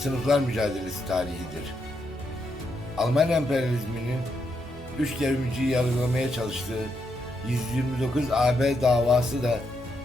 Sınıflar mücadelesi tarihidir. Alman emperyalizminin üç devrimciyi yargılamaya çalıştığı 129 AB davası da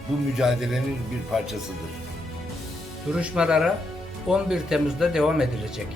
bu mücadelenin bir parçasıdır. Duruşmalara 11 Temmuz'da devam edilecek.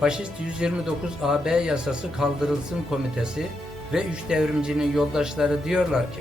Faşist 129 AB yasası kaldırılsın komitesi ve üç devrimcinin yoldaşları diyorlar ki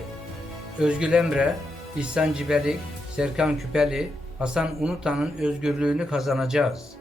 Özgül Emre, İhsan Cibelik, Serkan Küpeli, Hasan Unutan'ın özgürlüğünü kazanacağız.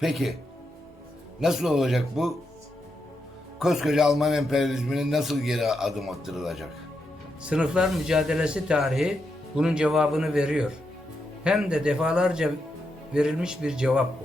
Peki, nasıl olacak bu? Koskoca Alman emperyalizmine nasıl geri adım attırılacak? Sınıflar mücadelesi tarihi bunun cevabını veriyor. Hem de defalarca verilmiş bir cevap bu.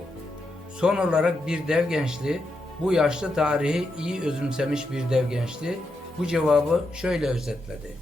Son olarak bir dev gençliği, bu yaşlı tarihi iyi özümsemiş bir dev gençliği bu cevabı şöyle özetledi.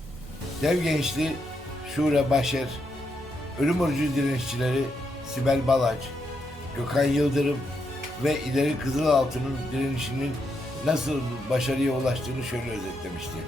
Dev gençliği Şura Başer, ölüm orucu direnişçileri Sibel Balaç, Gökhan Yıldırım ve ileri Kızılaltı'nın direnişinin nasıl başarıya ulaştığını şöyle özetlemişti.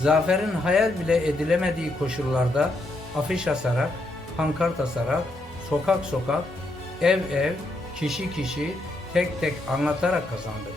Zaferin hayal bile edilemediği koşullarda afiş asarak, pankart asarak, sokak sokak, ev ev, kişi kişi, tek tek anlatarak kazandık.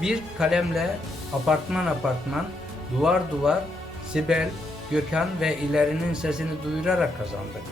Bir kalemle apartman apartman, duvar duvar, Sibel, Gökhan ve ilerinin sesini duyurarak kazandık.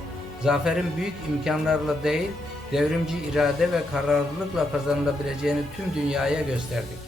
Zaferin büyük imkanlarla değil, devrimci irade ve kararlılıkla kazanılabileceğini tüm dünyaya gösterdik.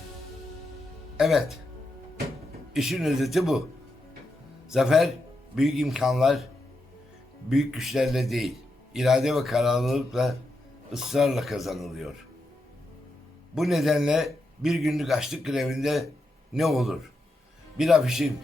Evet, işin özeti bu. Zafer büyük imkanlar, büyük güçlerle değil, irade ve kararlılıkla, ısrarla kazanılıyor. Bu nedenle bir günlük açlık grevinde ne olur? Bir afişin,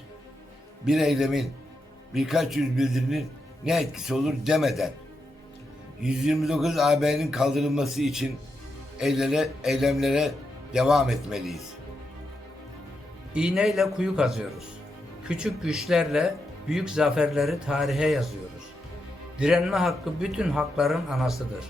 bir eylemin, birkaç yüz bildirinin ne etkisi olur demeden 129 AB'nin kaldırılması için eylere, eylemlere devam etmeliyiz. İğneyle kuyu kazıyoruz. Küçük güçlerle büyük zaferleri tarihe yazıyoruz. Direnme hakkı bütün hakların anasıdır.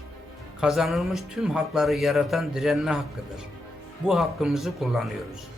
Kazanılmış tüm hakları yaratan direnme hakkıdır. Bu hakkımızı kullanıyoruz.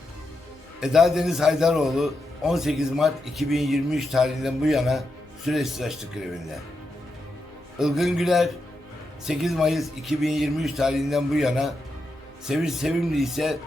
Eda Deniz Haydaroğlu 18 Mart 2023 tarihinden bu yana süresiz açlık grevinde. Ilgın Güler 8 Mayıs 2023 tarihinden bu yana, Sevil Sevimli ise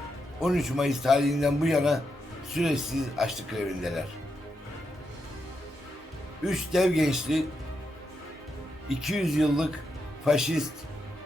13 Mayıs tarihinden bu yana süresiz açlık grevindeler. Üç dev gençlik 200 yıllık faşist,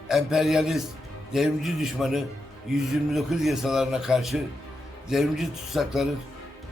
emperyalist, devrimci düşmanı 129 yasalarına karşı devrimci tutsakların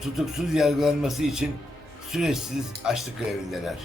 tutuksuz yargılanması için süresiz açlık grevindeler.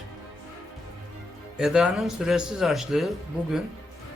Eda'nın süresiz açlığı bugün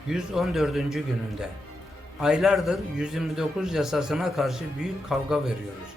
114. gününde. Aylardır 129 yasasına karşı büyük kavga veriyoruz.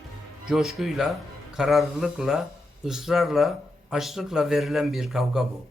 Coşkuyla, kararlılıkla, ısrarla, açlıkla verilen bir kavga bu.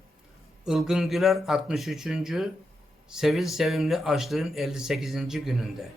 Ilgın Güler 63. Sevil Sevimli açlığın 58. gününde.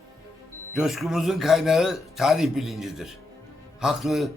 Coşkumuzun kaynağı tarih bilincidir. Haklı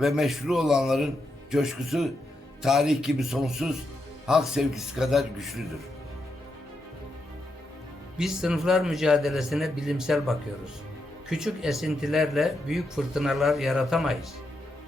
ve meşru olanların coşkusu tarih gibi sonsuz, halk sevgisi kadar güçlüdür. Biz sınıflar mücadelesine bilimsel bakıyoruz. Küçük esintilerle büyük fırtınalar yaratamayız.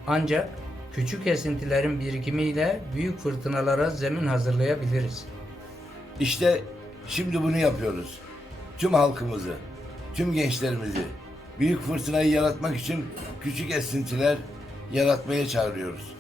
Ancak küçük esintilerin birikimiyle büyük fırtınalara zemin hazırlayabiliriz. İşte şimdi bunu yapıyoruz. Tüm halkımızı, tüm gençlerimizi büyük fırtınayı yaratmak için küçük esintiler yaratmaya çağırıyoruz.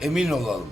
Emin olalım.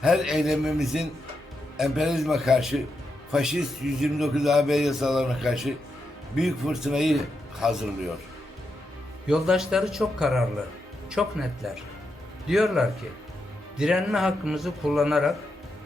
Her eylemimizin emperyalizme karşı, faşist 129 AB yasalarına karşı büyük fırtınayı hazırlıyor. Yoldaşları çok kararlı, çok netler. Diyorlar ki, direnme hakkımızı kullanarak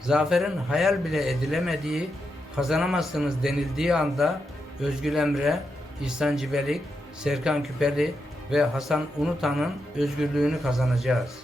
zaferin hayal bile edilemediği, kazanamazsınız denildiği anda Özgül Emre, İhsan Cibelik, Serkan Küpeli ve Hasan Unutan'ın özgürlüğünü kazanacağız.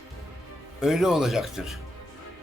Öyle olacaktır.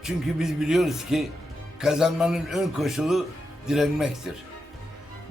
Çünkü biz biliyoruz ki kazanmanın ön koşulu direnmektir.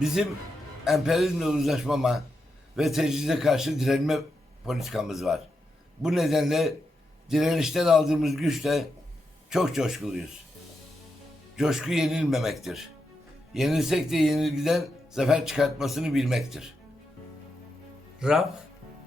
Bizim emperyalizmle uzlaşmama ve tecride karşı direnme politikamız var. Bu nedenle direnişten aldığımız güçle çok coşkuluyuz. Coşku yenilmemektir. Yenilsek de yenilgiden zafer çıkartmasını bilmektir. Raf,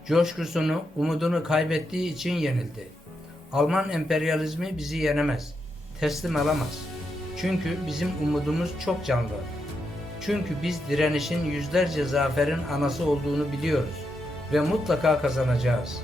coşkusunu, umudunu kaybettiği için yenildi. Alman emperyalizmi bizi yenemez, teslim alamaz. Çünkü bizim umudumuz çok canlı. Çünkü biz direnişin yüzlerce zaferin anası olduğunu biliyoruz ve mutlaka kazanacağız.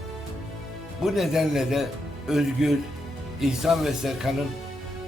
Bu nedenle de Özgür, İhsan ve Serkan'ın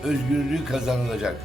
özgürlüğü kazanılacak.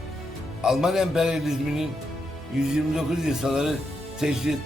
Alman emperyalizminin 129 yasaları tecrit,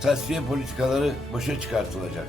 tasfiye politikaları boşa çıkartılacak.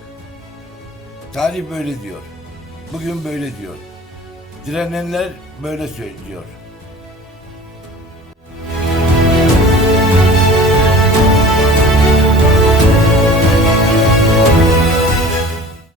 Tarih böyle diyor. Bugün böyle diyor. Direnenler böyle söylüyor.